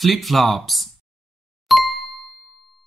Flip-Flops.